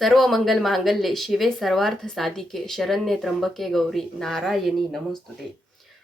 सर्व मंगल मांगल्ये शिवे सर्वार्थ साधिके शरण्ये त्र्यंबके गौरी नारायणी नमोस्तुते.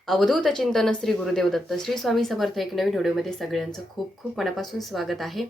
अवधूत चिंतन श्री गुरुदेव दत्त श्री स्वामी समर्थ एक नवीन व्हिडिओमध्ये सगळ्यांचं खूप खूप मनापासून स्वागत आहे.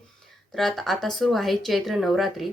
तर आता आता सुरू आहे चैत्र नवरात्री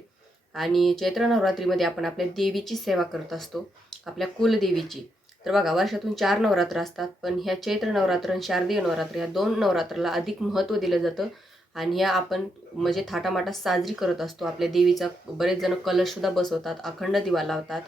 आणि चैत्र नवरात्रीमध्ये आपण आपल्या देवीची सेवा करत असतो आपल्या कुलदेवीची. तर बघा वर्षातून चार नवरात्र असतात पण ह्या चैत्र नवरात्र आणि शारदीय नवरात्र या दोन नवरात्राला अधिक महत्त्व दिलं जातं. आणि या आपण म्हणजे थाटामाटात साजरी करत असतो. आपल्या देवीचा बरेच जण कलशसुद्धा बसवतात अखंड दिवा लावतात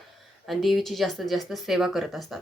आणि देवीची जास्तीत जास्त सेवा करत असतात.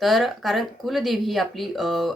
तर कारण कुलदेवी ही आपली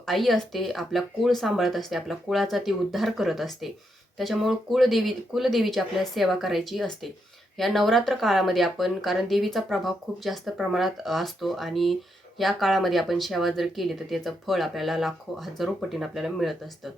आई असते आपला कुळ सांभाळत असते आपल्या कुळाचा ती उद्धार करत असते. त्याच्यामुळं कुलदेवी कुलदेवीची आपल्याला सेवा करायची असते. या नवरात्र काळामध्ये आपण कारण देवीचा प्रभाव खूप जास्त प्रमाणात असतो आणि या काळामध्ये आपण सेवा जर केली तर त्याचं फळ आपल्याला लाखो हजारो पटीनं आपल्याला मिळत असतं.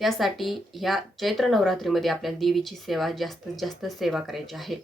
त्यासाठी ह्या चैत्र नवरात्रीमध्ये आपल्याला देवीची सेवा जास्तीत जास्त सेवा करायची आहे.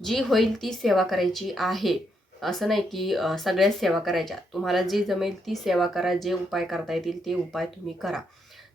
जी होईल ती सेवा करायची आहे. असं नाही की सगळ्याच सेवा करायच्या. तुम्हाला जे जमेल ती सेवा करा जे उपाय करता येतील ते उपाय तुम्ही करा.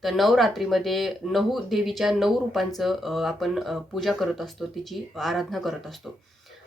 तर नवरात्रीमध्ये नऊ देवीच्या नऊ रूपांचं आपण पूजा करत असतो तिची आराधना करत असतो.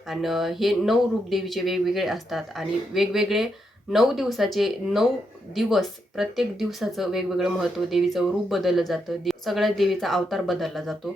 आणि हे नऊ रूप देवीचे वेगवेगळे असतात आणि वेगवेगळे नऊ दिवसाचे नऊ दिवस प्रत्येक दिवसाचं वेगवेगळं महत्त्व देवीचं रूप बदललं जातं दे सगळ्या देवीचा अवतार बदलला जातो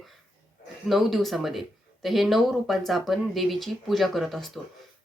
नऊ दिवसामध्ये. तर हे नऊ रूपांचं आपण देवीची पूजा करत असतो.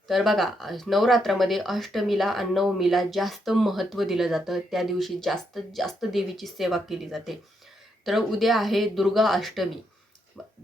तर बघा नवरात्रामध्ये अष्टमीला आणि नवमीला जास्त महत्त्व दिलं जातं. त्या दिवशी जास्त जास्त देवीची सेवा केली जाते. तर उद्या आहे दुर्गा अष्टमी.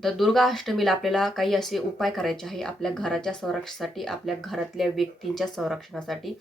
तर दुर्गा अष्टमीला आपल्याला काही असे उपाय करायचे आहे आपल्या घराच्या संरक्षणासाठी आपल्या घरातल्या व्यक्तींच्या संरक्षणासाठी.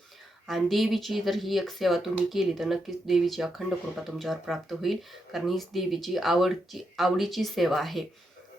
आणि देवीची जर ही एक सेवा तुम्ही केली तर नक्कीच देवीची अखंड कृपा तुमच्यावर प्राप्त होईल कारण ही देवीची आवडची आवडीची सेवा आहे.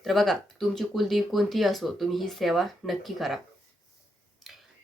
तर बघा तुमची कुलदेवी कोणतीही असो तुम्ही ही सेवा नक्की करा.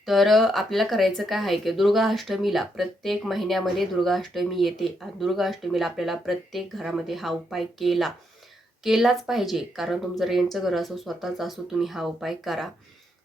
तर आपल्याला करायचं काय आहे की दुर्गा अष्टमीला प्रत्येक महिन्यामध्ये दुर्गाष्टमी येते आणि दुर्गा अष्टमीला आपल्याला प्रत्येक घरामध्ये हा उपाय केला केलाच पाहिजे. कारण तुमचं रेंटचं घर असो स्वतःचं असो तुम्ही हा उपाय करा.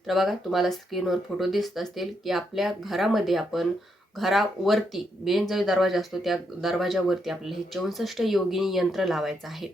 तर बघा तुम्हाला स्क्रीनवर फोटो दिसत असतील की आपल्या घरामध्ये आपण घरावरती मेन जो दरवाजा असतो त्या दरवाजावरती आपल्याला हे चौसष्ट योगिनी यंत्र लावायचं आहे.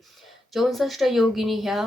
चौसष्ट योगिनी ह्या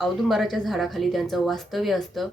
औदुंबराच्या झाडाखाली त्यांचं वास्तव्य असतं.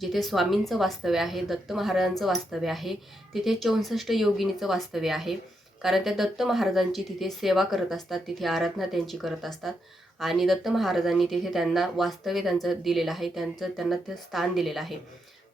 जिथे स्वामींचं वास्तव्य आहे दत्त महाराजांचं वास्तव्य आहे तिथे चौसष्ट योगिनीचं वास्तव्य आहे. कारण त्या दत्त महाराजांची तिथे सेवा करत असतात तिथे आराधना त्यांची करत असतात. आणि दत्त महाराजांनी तिथे त्यांना वास्तव्य त्यांचं दिलेलं आहे त्यांचं त्यांना ते स्थान दिलेलं आहे.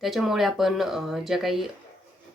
त्याच्यामुळे आपण ज्या काही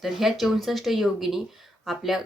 तर ह्या चौसष्ट योगिनी आपल्या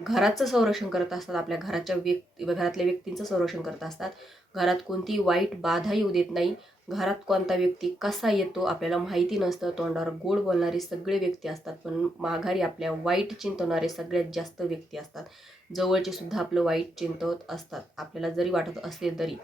घराचं संरक्षण करत असतात आपल्या घराच्या व्यक्ती घरातल्या व्यक्तींचं संरक्षण करत असतात. घरात कोणती वाईट बाधा येऊ देत नाही. घरात कोणता व्यक्ती कसा येतो आपल्याला माहिती नसतं तोंडावर गोड बोलणारे सगळे व्यक्ती असतात पण माघारी आपल्या वाईट चिंतवणारे सगळ्यात जास्त व्यक्ती असतात. जवळचे सुद्धा आपलं वाईट चिंतवत असतात. आपल्याला जरी वाटत असेल तरी.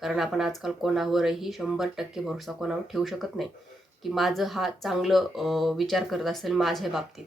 कारण आपण आजकाल कोणावरही शंभर टक्के भरोसा कोणावर ठेवू शकत नाही. की माझं हा चांगलं विचार करत असेल माझ्या बाबतीत.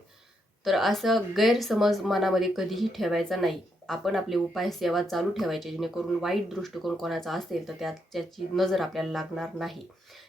तर असं गैरसमज मनामध्ये कधीही ठेवायचा नाही. आपण आपले उपाय सेवा चालू ठेवायचे जेणेकरून वाईट दृष्टिकोन कोणाचा असेल तर त्या त्याची नजर आपल्याला लागणार नाही.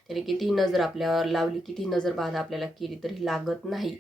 त्याने कितीही नजर आपल्यावर लावली कितीही नजर बाधा आपल्याला केली तरी लागत नाही.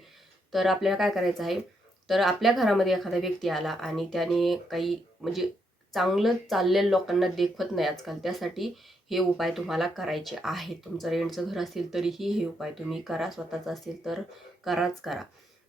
तर आपल्याला काय करायचं आहे? तर आपल्या घरामध्ये एखादा व्यक्ती आला आणि त्याने काही म्हणजे चांगलं चाललेलं लोकांना देखवत नाही आजकाल त्यासाठी हे उपाय तुम्हाला करायचे आहेत. तुमचं रेंटचं घर असेल तरीही हे उपाय तुम्ही करा स्वतःचं असेल तर कराच करा.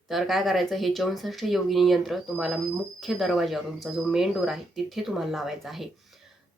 तर काय करायचं हे चौसष्ट योगिनी यंत्र तुम्हाला मुख्य दरवाज्यावर तुमचा जो मेन डोर आहे तिथे तुम्हाला लावायचा आहे.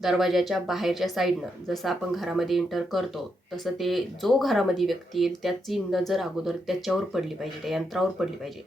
दरवाजाच्या बाहेरच्या साईडनं जसं आपण घरामध्ये एंटर करतो तसं ते जो घरामध्ये व्यक्ती येईल त्याची नजर अगोदर त्याच्यावर पडली पाहिजे त्या यंत्रावर पडली पाहिजे.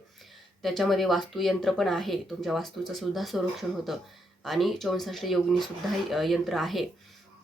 त्याच्यामध्ये वास्तुयंत्र पण आहे तुमच्या वास्तूचं सुद्धा संरक्षण होतं. आणि चौसष्ट योगिनीसुद्धा यंत्र आहे.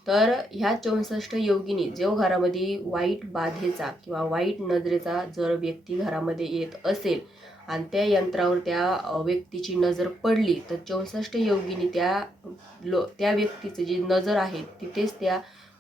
तर ह्या चौसष्ट योगिनी जो घरामध्ये वाईट बाधेचा किंवा वाईट नजरेचा जर व्यक्ती घरामध्ये येत असेल आणि त्या यंत्रावर त्या व्यक्तीची नजर पडली तर चौसष्ट योगिनी त्या लो त्या व्यक्तीचं जी नजर आहे तिथेच त्या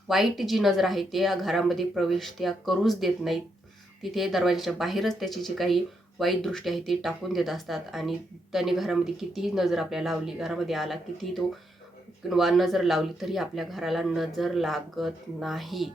वाईट जी नजर आहे त्या घरामध्ये प्रवेश त्या करूच देत नाहीत. तिथे दरवाजाच्या बाहेरच त्याची जी काही वाईट दृष्टी आहे ती टाकून देत असतात. आणि त्याने घरामध्ये कितीही नजर आपल्याला लावली घरामध्ये आला कितीही तो किंवा नजर लावली तरी आपल्या घराला नजर लागत नाही.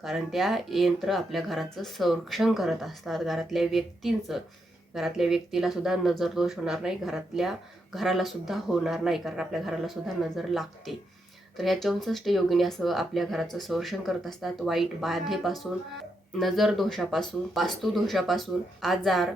कारण त्या यंत्र आपल्या घराचं संरक्षण करत असतात. घरातल्या व्यक्तींचं. घरातल्या व्यक्तीला सुद्धा नजर दोष होणार नाही. घरातल्या घराला सुद्धा होणार नाही. कारण आपल्या घराला सुद्धा नजर लागते. तर ह्या चौसष्ट योगिनी असं आपल्या घराचं संरक्षण करत असतात. वाईट बाधेपासून नजर दोषापासून वास्तुदोषापासून आजार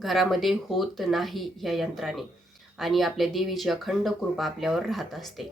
घरामध्ये होत नाही ह्या यंत्राने. आणि आपल्या देवीची अखंड कृपा आपल्यावर राहत असते.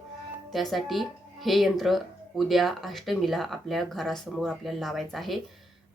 त्यासाठी हे यंत्र उद्या अष्टमीला आपल्या घरासमोर आपल्याला लावायचं आहे.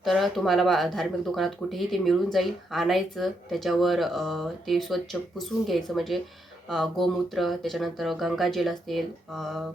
तर तुम्हाला बा धार्मिक दुकानात कुठेही ते मिळून जाईल. आणायचं त्याच्यावर ते स्वच्छ पुसून घ्यायचं. म्हणजे गोमूत्र त्याच्यानंतर गंगाजल असेल अ,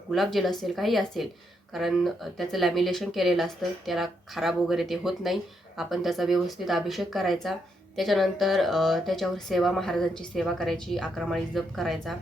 गुलाबजल असेल काही असेल. कारण त्याचं लॅमिलेशन केलेलं असतं. त्याला खराब वगैरे ते होत नाही. आपण त्याचा व्यवस्थित अभिषेक करायचा. त्याच्यानंतर त्याच्यावर सेवा महाराजांची सेवा करायची अकरामाळी जप करायचा.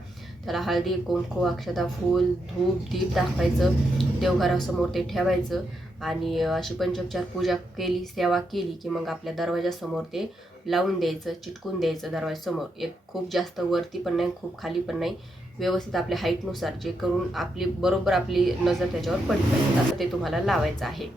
त्याला हळदी कुंकू अक्षता फूल धूप दीप दाखवायचं. देवघरासमोर ते ठेवायचं. आणि अशी पंचोपचार पूजा केली सेवा केली की मग आपल्या दरवाजासमोर ते लावून द्यायचं चिटकून द्यायचं दरवाजासमोर. एक खूप जास्त वरती पण नाही खूप खाली पण नाही. व्यवस्थित आपल्या हाईटनुसार जे करून आपली बरोबर आपली नजर त्याच्यावर पडली पाहिजे. असं ते तुम्हाला लावायचं आहे.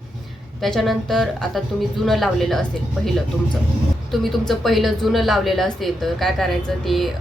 त्याच्यानंतर आता तुम्ही जुनं लावलेलं असेल पहिलं तुमचं. तुम्ही तुमचं पहिलं जुनं लावलेलं असेल तर काय करायचं ते?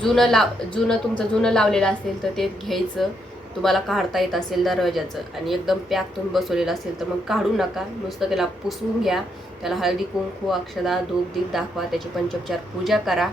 जुनं लाव जुनं तुमचं जुनं लावलेलं असेल तर ते घ्यायचं. तुम्हाला काढता येत असेल दरवाजाचं आणि एकदम पॅक तुम्ही बसवलेलं असेल तर मग काढू नका. नुसतं त्याला पुसवून घ्या. त्याला हळदी कुंकू अक्षदा धूप दीप दाखवा त्याची पंचोपचार पूजा करा.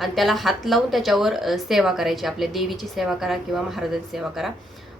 आणि त्याला हात लावून त्याच्यावर सेवा करायची. आपल्या देवीची सेवा करा किंवा महाराजांची सेवा करा.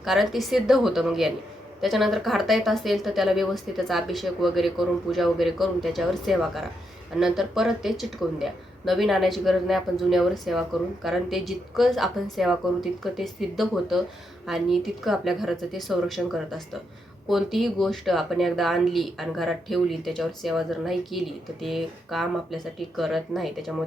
कारण ती सिद्ध होतं मग याने. त्याच्यानंतर काढता येत असेल तर त्याला व्यवस्थित त्याचा अभिषेक वगैरे करून पूजा वगैरे करून त्याच्यावर सेवा करा. आणि नंतर परत ते चिटकवून द्या. नवीन आणायची गरज नाही आपण जुन्यावर सेवा करून कारण ते जितकं आपण सेवा करू तितकं ते सिद्ध होतं आणि तितकं आपल्या घराचं ते संरक्षण करत असतं. कोणतीही गोष्ट आपण एकदा आणली आणि घरात ठेवली त्याच्यावर सेवा जर नाही केली तर ते काम आपल्यासाठी करत नाही. त्याच्यामुळे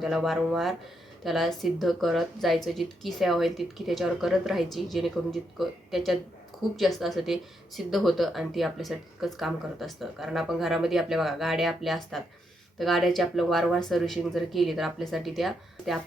त्याला वारंवार त्याला सिद्ध करत जायचं. जितकी सेवा होईल तितकी त्याच्यावर करत राहायची जेणेकरून जितकं त्याच्यात खूप जास्त असं ते सिद्ध होतं आणि ते आपल्यासाठी तितकंच काम करत असतं. कारण आपण घरामध्ये आपल्या बघा गाड्या आपल्या असतात. तर गाड्याची आपलं वारंवार सर्व्हिशिंग जर केली तर आपल्यासाठी त्या त्या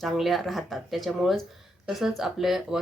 चांगल्या राहतात. त्याच्यामुळंच तसंच आपलं व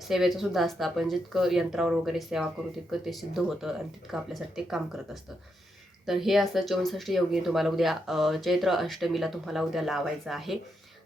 सेवेचं सुद्धा असतं. आपण जितकं यंत्रावर वगैरे सेवा करू तितकं ते सिद्ध होतं आणि तितकं आपल्यासाठी ते काम करत असतं. तर हे असं चौसष्ट योगी तुम्हाला उद्या चैत्र अष्टमीला तुम्हाला उद्या लावायचं आहे.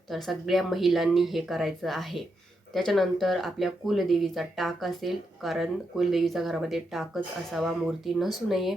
तर सगळ्या महिलांनी हे करायचं आहे. त्याच्यानंतर आपल्या कुलदेवीचा टाक असेल कारण कुलदेवीच्या घरामध्ये टाकच असावा मूर्ती नसू नये.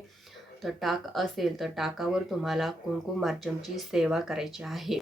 तर टाक असेल तर टाकावर तुम्हाला कुंकुमार्चमची सेवा करायची आहे.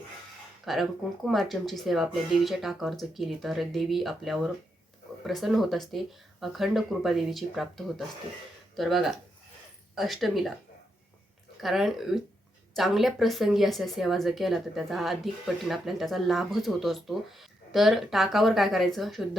कारण कुंकुमार्चमची सेवा आपल्या देवीच्या टाकावर जर केली तर देवी आपल्यावर प्रसन्न होत असते अखंड कृपा देवीची प्राप्त होत असते. तर बघा अष्टमीला कारण चांगल्या प्रसंगी अशा सेवा जर केला तर त्याचा अधिक पटीनं आपल्याला त्याचा लाभच होत असतो. तर टाकावर काय करायचं? शुद्ध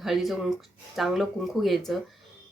हळदीचं कुंक चांगलं कुंकू घ्यायचं.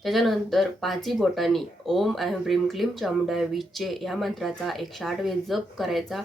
त्याच्यानंतर पाची बोटांनी ओम ऐम ब्रीम क्लीम चामुंडाय विचे या मंत्राचा एकशे आठ वेळ जप करायचा.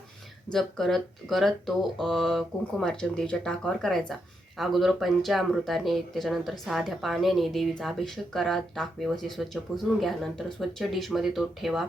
जप करत करत तो अ, कुंकुमार्चन देवीच्या टाकावर करायचा. अगोदर पंचामृताने त्याच्यानंतर साध्या पाण्याने देवीचा अभिषेक करा टाक व्यवस्थित स्वच्छ पुसून घ्या नंतर स्वच्छ डिशमध्ये तो ठेवा.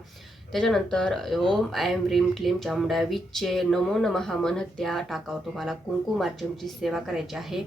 त्याच्यानंतर ओम ऐम ब्रीम क्लीम चामुंडा विच्चे नमो नमहा म्हणत त्या टाकावर तुम्हाला कुंकुमार्चनची सेवा करायची आहे.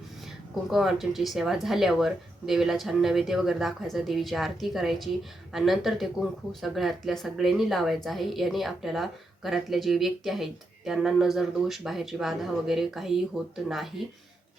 कुंकुमार्चनची सेवा झाल्यावर देवीला छान नैवेद्य वगैरे दाखवायचा देवीची आरती करायची आणि नंतर ते कुंकू सगळ्यातल्या सगळ्यांनी लावायचं आहे. याने आपल्याला घरातल्या जे व्यक्ती आहेत त्यांना नजर दोष बाहेरची बाधा वगैरे काही होत नाही.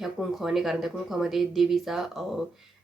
ह्या कुंकवाने कारण त्या कुंकवामध्ये देवीचा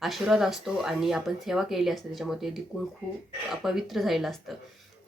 आशीर्वाद असतो आणि आपण सेवा केलेली असते. त्याच्यामध्ये ते कुंकू पवित्र झालेलं असतं.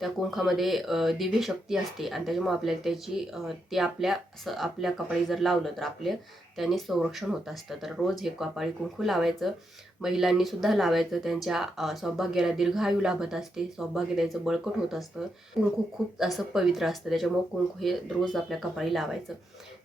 त्या कुंखामध्ये दिव्य शक्ती असते आणि त्याच्यामुळे आपल्याला त्याची ते आपल्या स आपल्या कपाळी जर लावलं तर आपले त्याने संरक्षण होत असतं. तर रोज हे कपाळी कुंकू लावायचं महिलांनी सुद्धा लावायचं त्यांच्या सौभाग्याला दीर्घायू लाभत असते सौभाग्य त्यांचं बळकट होत असतं. कुंकू खूप असं पवित्र असतं. त्याच्यामुळे कुंकू हे रोज आपल्या कपाळी लावायचं.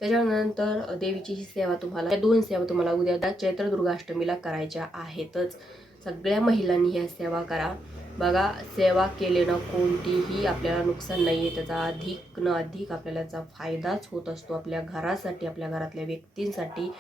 त्याच्यानंतर देवीची ही सेवा तुम्हाला या दोन सेवा तुम्हाला उद्या त्या चैत्र दुर्गाष्टमीला करायच्या आहेतच. सगळ्या महिलांनी ह्या सेवा करा. बघा सेवा केल्यानं कोणतीही आपल्याला नुकसान नाही आहे. त्याचा अधिक न अधिक आपल्याला त्याचा फायदाच होत असतो आपल्या घरासाठी आपल्या घरातल्या व्यक्तींसाठी.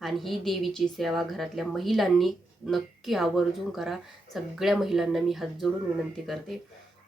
आणि ही देवीची सेवा घरातल्या महिलांनी नक्की आवर्जून करा. सगळ्या महिलांना मी हात जोडून विनंती करते.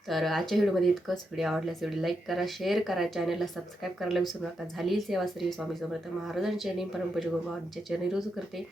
तर आजच्या व्हिडिओमध्ये इतकंच. व्हिडिओ आवडल्यास व्हिडिओ लाईक करा शेअर करा चॅनलला सबस्क्राईब करायला विसरू नका. झाली सेवा श्री स्वामी समर्थ. महाराजांच्या नेम परमपूजा गुरु चॅनल रोज करते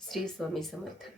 श्री स्वामी समर्थ.